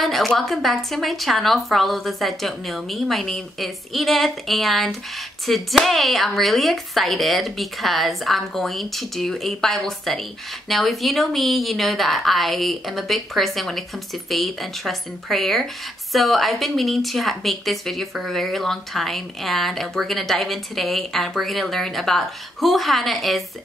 everyone. Welcome back to my channel. For all of those that don't know me my name is Edith and today I'm really excited because I'm going to do a Bible study. Now if you know me you know that I am a big person when it comes to faith and trust and prayer. So I've been meaning to make this video for a very long time and we're gonna dive in today and we're gonna learn about who Hannah is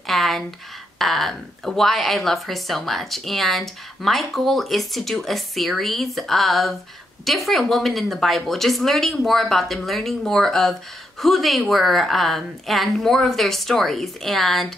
and um, why I love her so much. And my goal is to do a series of different women in the Bible, just learning more about them, learning more of who they were um, and more of their stories. And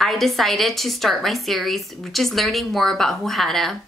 I decided to start my series just learning more about who Hannah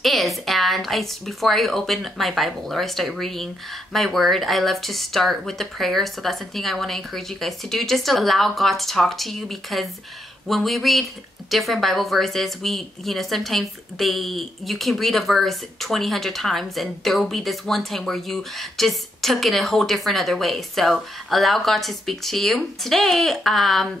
is and I before I open my Bible or I start reading my word I love to start with the prayer so that's something I want to encourage you guys to do just to allow God to talk to you because when we read different Bible verses, we, you know, sometimes they, you can read a verse 20, 100 times and there will be this one time where you just took it a whole different other way. So allow God to speak to you. Today, um,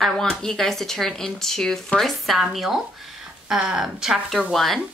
I want you guys to turn into First Samuel um, chapter 1.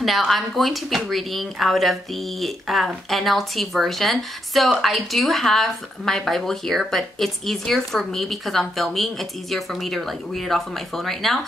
Now I'm going to be reading out of the um, NLT version. So I do have my Bible here, but it's easier for me because I'm filming. It's easier for me to like read it off of my phone right now.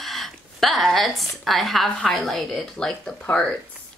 But I have highlighted like the parts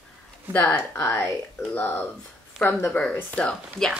that I love from the verse. So yeah.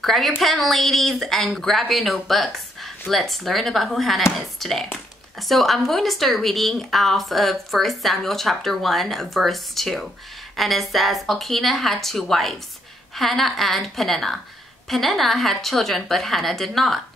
Grab your pen ladies and grab your notebooks. Let's learn about who Hannah is today. So I'm going to start reading off of 1 Samuel chapter 1 verse 2. And it says, Elkanah had two wives, Hannah and Peninnah. Peninnah had children, but Hannah did not.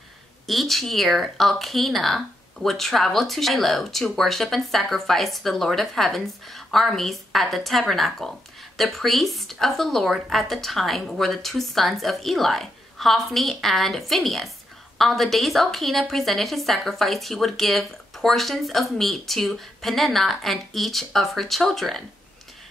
Each year, Elkanah would travel to Shiloh to worship and sacrifice to the Lord of Heaven's armies at the tabernacle. The priests of the Lord at the time were the two sons of Eli, Hophni and Phinehas. On the days Elkanah presented his sacrifice, he would give portions of meat to Peninnah and each of her children.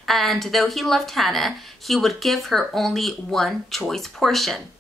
And though he loved Hannah, he would give her only one choice portion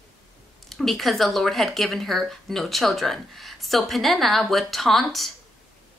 because the Lord had given her no children. So Peninnah would taunt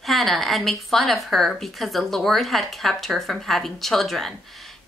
Hannah and make fun of her because the Lord had kept her from having children.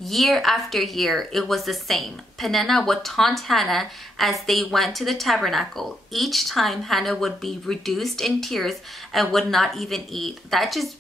Year after year, it was the same. Peninnah would taunt Hannah as they went to the tabernacle. Each time, Hannah would be reduced in tears and would not even eat. That just,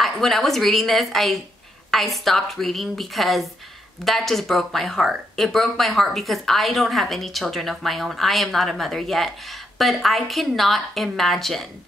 I, when I was reading this, I, I stopped reading because that just broke my heart. It broke my heart because I don't have any children of my own. I am not a mother yet. But I cannot imagine,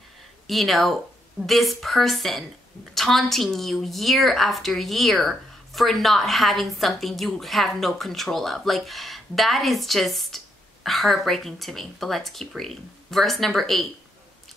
you know, this person taunting you year after year for not having something you have no control of. Like that is just heartbreaking to me. But let's keep reading. Verse number eight.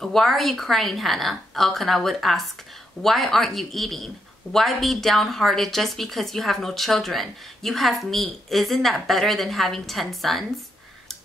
Why are you crying, Hannah? Elkanah would ask. Why aren't you eating? Why be downhearted just because you have no children? You have me. Isn't that better than having 10 sons?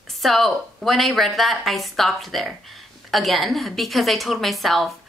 So when I read that, I stopped there again because I told myself,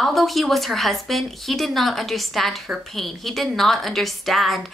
although he was her husband, he did not understand her pain. He did not understand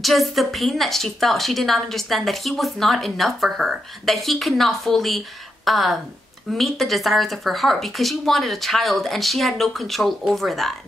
just the pain that she felt. She did not understand that he was not enough for her, that he could not fully um, meet the desires of her heart because she wanted a child and she had no control over that.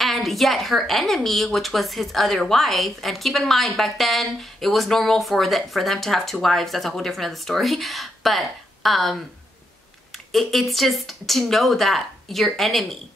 And yet her enemy, which was his other wife, and keep in mind back then it was normal for that for them to have two wives. That's a whole different other story. But um, it, it's just to know that your enemy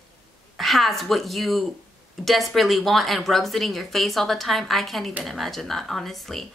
has what you desperately want and rubs it in your face all the time. I can't even imagine that, honestly.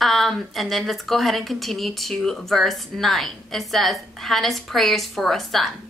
Um, and then let's go ahead and continue to verse 9. It says, Hannah's prayers for a son.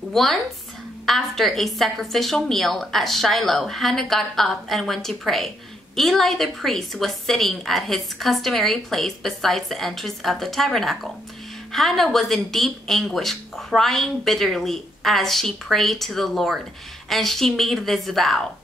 Once after a sacrificial meal at Shiloh, Hannah got up and went to pray. Eli the priest was sitting at his customary place beside the entrance of the tabernacle. Hannah was in deep anguish, crying bitterly as she prayed to the Lord, and she made this vow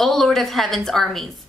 O Lord of heaven's armies,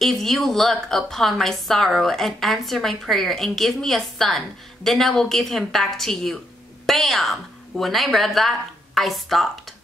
if you look upon my sorrow and answer my prayer and give me a son, then I will give him back to you. Bam! When I read that, I stopped.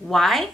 Why?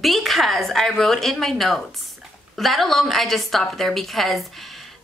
Because I wrote in my notes. That alone, I just stopped there because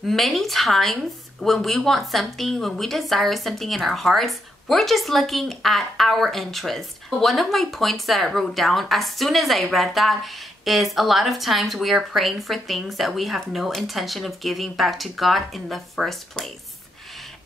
many times when we want something, when we desire something in our hearts, we're just looking at our interest. One of my points that I wrote down as soon as I read that is a lot of times we are praying for things that we have no intention of giving back to God in the first place.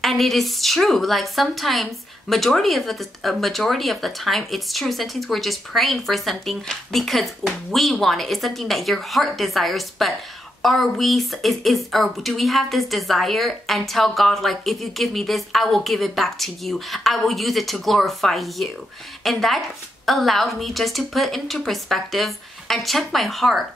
And it is true, like sometimes majority of the uh, majority of the time it's true sometimes we're just praying for something because we want it it's something that your heart desires but are we is is or do we have this desire and tell god like if you give me this i will give it back to you. I will use it to glorify you. And that allowed me just to put into perspective and check my heart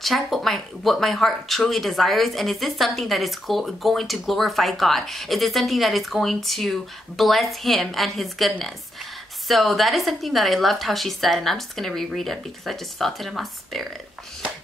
check what my what my heart truly desires. And is this something that is going to glorify god? Is this something that is going to bless him and his goodness? So that is something that i loved how she said and i'm just going to reread it because i just felt it in my spirit.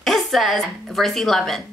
It says verse 11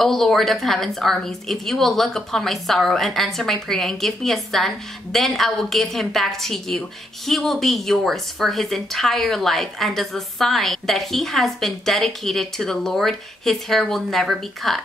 O Lord of heaven's armies, if you will look upon my sorrow and answer my prayer and give me a son, then I will give him back to you. He will be yours for his entire life, and as a sign that he has been dedicated to the Lord, his hair will never be cut.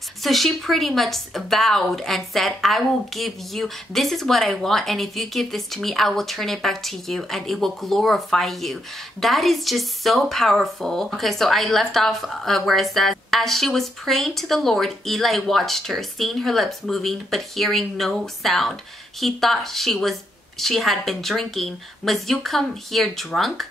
So she pretty much vowed and said, I will give you, this is what I want. And if you give this to me, I will turn it back to you and it will glorify you. That is just so powerful. Okay, so I left off uh, where it says, as she was praying to the Lord, Eli watched her, seeing her lips moving, but hearing no sound. He thought she was she had been drinking. Must you come here drunk?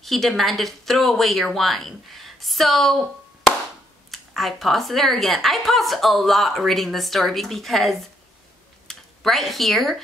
He demanded, throw away your wine. So I paused there again. I paused a lot reading the story because right here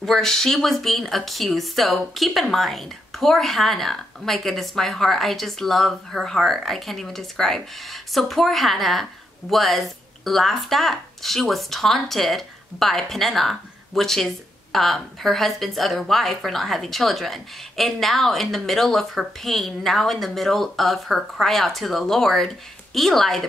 where she was being accused. So keep in mind, poor Hannah. Oh my goodness, my heart. I just love her heart. I can't even describe. So poor Hannah was laughed at. She was taunted by Peninnah, which is um, her husband's other wife for not having children. And now, in the middle of her pain, now in the middle of her cry out to the Lord, Eli, the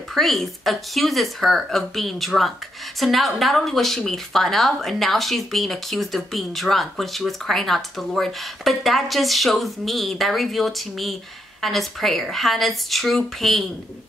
priest, accuses her of being drunk. So now, not only was she made fun of, and now she's being accused of being drunk when she was crying out to the Lord. But that just shows me, that revealed to me Hannah's prayer, Hannah's true pain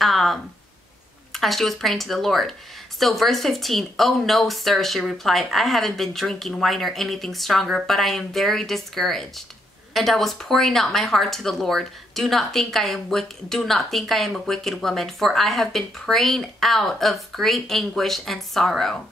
um, as she was praying to the Lord. So, verse 15, oh no, sir, she replied, I haven't been drinking wine or anything stronger, but I am very discouraged and I was pouring out my heart to the Lord. Do not think I am wicked, do not think I am a wicked woman, for I have been praying out of great anguish and sorrow.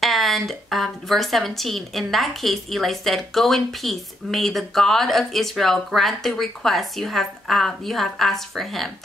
And um, verse 17, in that case, Eli said, "Go in peace. May the God of Israel grant the request you have um, you have asked for him."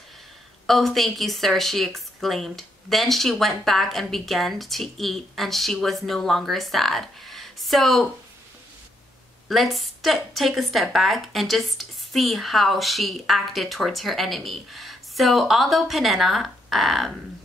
Oh, thank you, sir, she exclaimed. Then she went back and began to eat, and she was no longer sad. So let's take a step back and just see how she acted towards her enemy. So, although Peninnah um,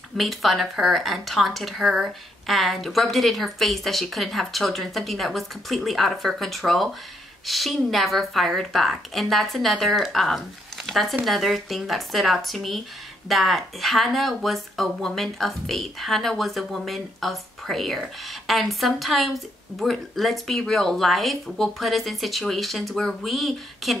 made fun of her and taunted her and rubbed it in her face that she couldn't have children, something that was completely out of her control, she never fired back. And that's another um, that's another thing that stood out to me that Hannah was a woman of faith. Hannah was a woman of prayer. And sometimes we're let's be real, life will put us in situations where we can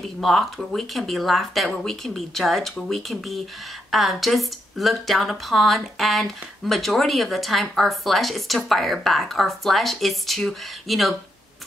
be mocked, where we can be laughed at, where we can be judged, where we can be uh, just looked down upon and majority of the time our flesh is to fire back our flesh is to you know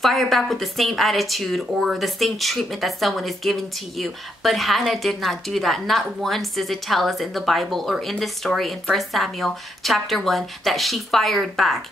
fire back with the same attitude or the same treatment that someone is giving to you. But Hannah did not do that. Not once does it tell us in the Bible or in this story in First Samuel chapter 1 that she fired back.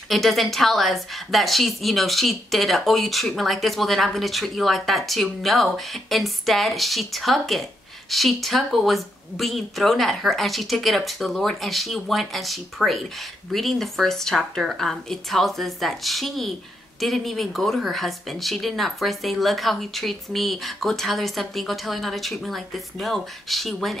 It doesn't tell us that she's, you know, she did a, oh, you treat me like this, well, then I'm going to treat you like that too. No. Instead, she took it. She took what was being thrown at her and she took it up to the Lord and she went and she prayed. Reading the first chapter, um, it tells us that she didn't even go to her husband. She did not first say, Look how he treats me. Go tell her something. Go tell her not to treat me like this. No, she went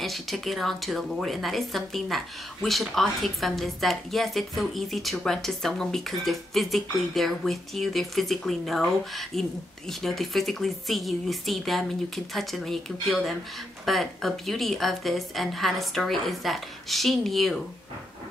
and she took it on to the Lord. And that is something that we should all take from this that yes, it's so easy to run to someone because they're physically there with you. They physically know. You, you know, they physically see you. You see them and you can touch them and you can feel them. But a beauty of this and Hannah's story is that she knew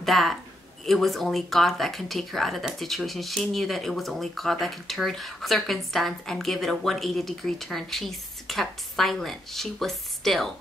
that it was only God that can take her out of that situation. She knew that it was only God that could turn circumstance and give it a 180 degree turn. She kept silent. She was still.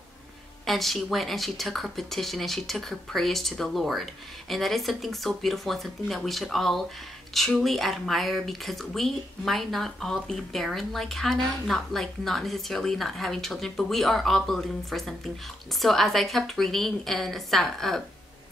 And she went and she took her petition and she took her prayers to the Lord. And that is something so beautiful and something that we should all truly admire because we might not all be barren like Hannah, not like not necessarily not having children, but we are all believing for something. So as I kept reading in uh,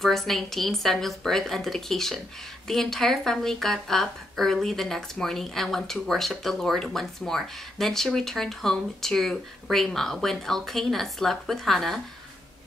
verse 19, Samuel's birth and dedication, the entire family got up early the next morning and went to worship the Lord once more. Then she returned home to Ramah. When Elkanah slept with Hannah,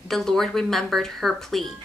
the Lord remembered her plea.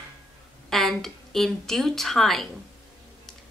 And in due time,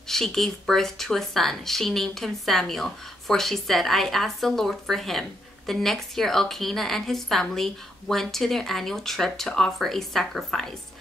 she gave birth to a son. She named him Samuel, for she said, I asked the Lord for him. The next year, Elkanah and his family went to their annual trip to offer a sacrifice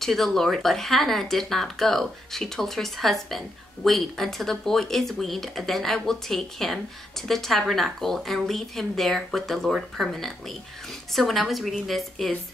to the Lord. But Hannah did not go. She told her husband, Wait until the boy is weaned, then I will take him to the tabernacle and leave him there with the Lord permanently. So when I was reading this, is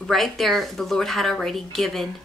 right there, the Lord had already given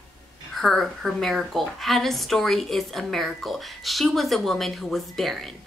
her her miracle. Hannah's story is a miracle. She was a woman who was barren.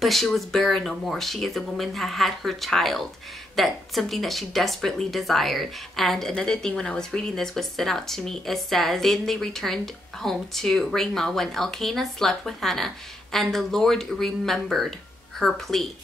But she was barren no more. She is a woman that had her child. That something that she desperately desired. And another thing when I was reading this what stood out to me, it says, Then they returned home to Ramah when Elkanah slept with Hannah, and the Lord remembered her plea.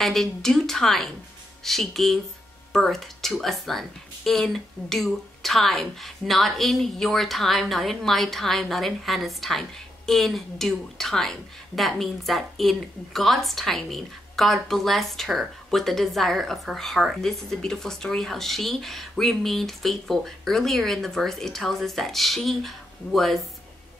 And in due time she gave birth to a son. In due time, not in your time, not in my time, not in Hannah's time, in due time. That means that in God's timing, God blessed her with the desire of her heart. This is a beautiful story how she remained faithful. Earlier in the verse, it tells us that she was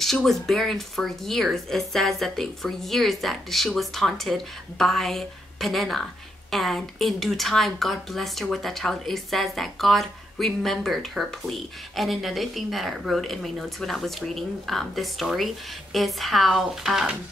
she was barren for years. It says that they for years that she was taunted by Peninnah. And in due time, God blessed her with that child. It says that God remembered her plea. And another thing that I wrote in my notes when I was reading um, this story is how um,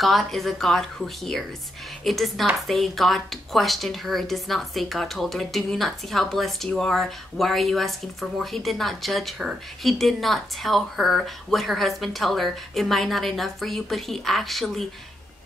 God is a God who hears. It does not say God questioned her. It does not say God told her, Do you not see how blessed you are? Why are you asking for more? He did not judge her. He did not tell her what her husband tell her. It might not enough for you, but he actually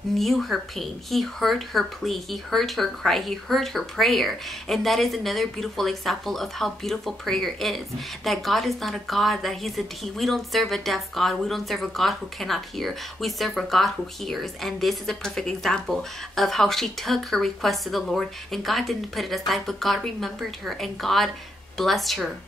knew her pain. He heard her plea. He heard her cry. He heard her prayer. And that is another beautiful example of how beautiful prayer is. That God is not a God that He's a he, we don't serve a deaf God. We don't serve a God who cannot hear. We serve a God who hears. And this is a perfect example of how she took her request to the Lord and God didn't put it aside, but God remembered her and God blessed her.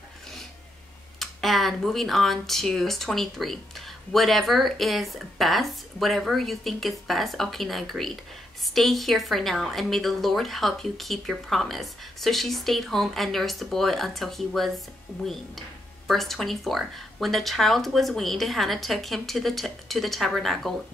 And moving on to verse 23 whatever is best, whatever you think is best, Elkanah agreed. Stay here for now, and may the Lord help you keep your promise. So she stayed home and nursed the boy until he was weaned. Verse 24 When the child was weaned, Hannah took him to the, t- to the tabernacle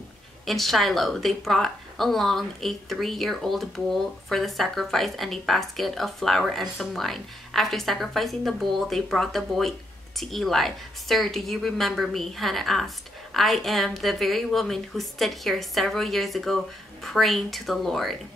in Shiloh. They brought along a three year old bull for the sacrifice and a basket of flour and some wine. After sacrificing the bull, they brought the boy to Eli. Sir, do you remember me? Hannah asked. I am the very woman who stood here several years ago praying to the Lord.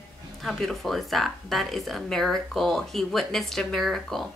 How beautiful is that? That is a miracle. He witnessed a miracle.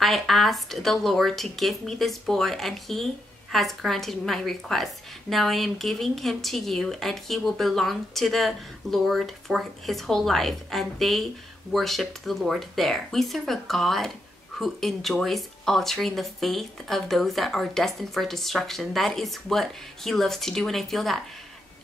I asked the Lord to give me this boy, and he has granted my request. Now I am giving him to you, and he will belong to the Lord for his whole life. And they worshiped the Lord there. We serve a God who enjoys altering the faith of those that are destined for destruction. That is what he loves to do. And I feel that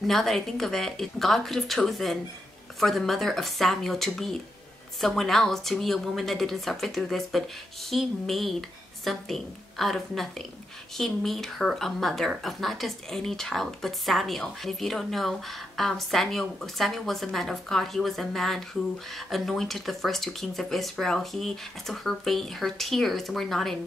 now that I think of it, it God could have chosen for the mother of Samuel to be someone else, to be a woman that didn't suffer through this, but he made something out of nothing. He made her a mother of not just any child, but Samuel. And if you don't know, um, Samuel Samuel was a man of God. He was a man who anointed the first two kings of Israel. He so her vain, her tears were not in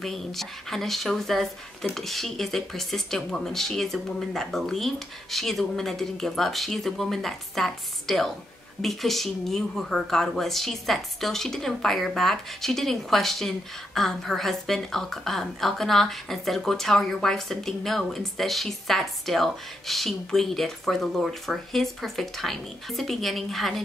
vain. Hannah shows us that she is a persistent woman. She is a woman that believed. She is a woman that didn't give up. She is a woman that sat still because she knew who her God was. She sat still. She didn't fire back. She didn't question um, her husband El- um, Elkanah and said, "Go tell your wife something." No, instead she sat still. She waited for the Lord for His perfect timing. In the beginning, Hannah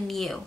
knew.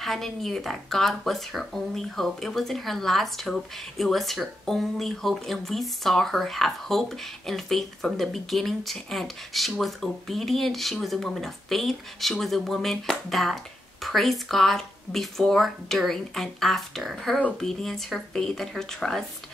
Hannah knew that God was her only hope. It wasn't her last hope, it was her only hope. And we saw her have hope and faith from the beginning to end. She was obedient, she was a woman of faith, she was a woman that praise God before, during, and after. Her obedience, her faith, and her trust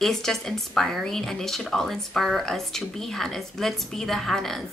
is just inspiring and it should all inspire us to be Hannahs. Let's be the Hannahs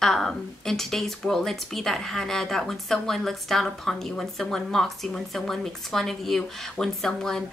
um, in today's world. Let's be that Hannah that when someone looks down upon you, when someone mocks you, when someone makes fun of you, when someone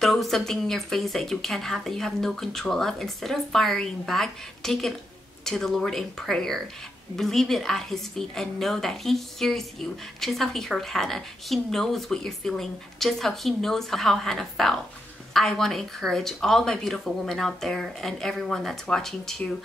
throws something in your face that you can't have, that you have no control of, instead of firing back, take it to the Lord in prayer leave it at his feet and know that he hears you just how he heard Hannah. He knows what you're feeling, just how he knows how, how Hannah felt. I want to encourage all my beautiful women out there and everyone that's watching to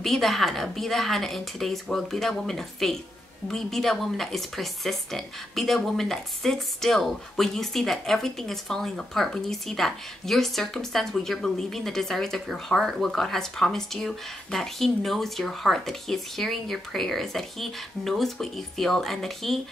be the Hannah, be the Hannah in today's world, be that woman of faith we be that woman that is persistent. Be that woman that sits still when you see that everything is falling apart. When you see that your circumstance where you're believing the desires of your heart what god has promised you that he knows your heart that he is hearing your prayers that he knows what you feel and that he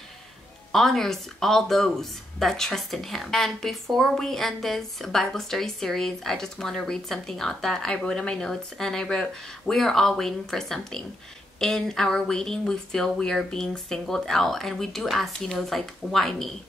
honors all those that trust in him. And before we end this Bible study series, I just want to read something out that I wrote in my notes and I wrote, We are all waiting for something in our waiting, we feel we are being singled out. And we do ask, you know, like, why me?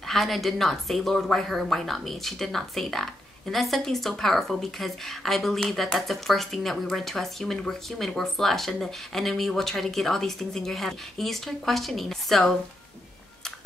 Hannah did not say, Lord, why her and why not me? She did not say that. And that's something so powerful because I believe that that's the first thing that we run to as human. We're human, we're flesh, and the enemy will try to get all these things in your head, and you start questioning. So,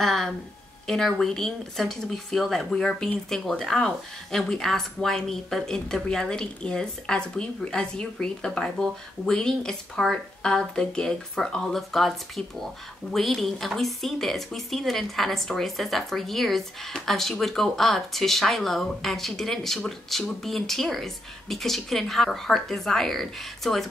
um, in our waiting, sometimes we feel that we are being singled out and we ask why me, but in, the reality is as we as you read the Bible, waiting is part of the gig for all of God's people. Waiting, and we see this. We see that in Hannah's story. It says that for years uh, she would go up to Shiloh and she didn't she would she would be in tears because she couldn't have her heart desired. So as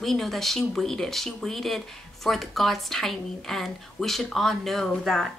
we know that she waited, she waited for the, God's timing and we should all know that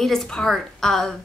it is part of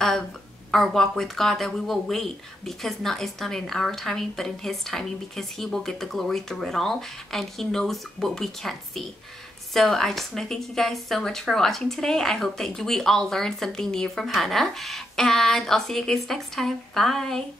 of our walk with God that we will wait because not it's not in our timing but in his timing because he will get the glory through it all and he knows what we can't see. So I just want to thank you guys so much for watching today. I hope that we all learned something new from Hannah and I'll see you guys next time. Bye.